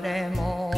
誰も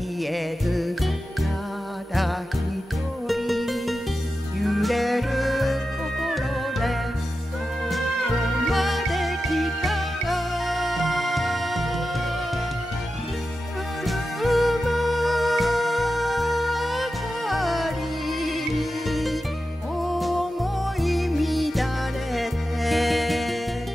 言えずただ一人揺れる。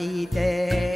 りで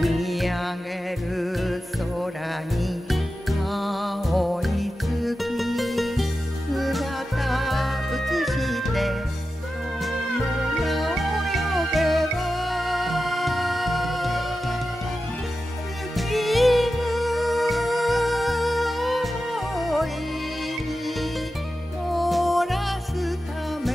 見上げる空に顔を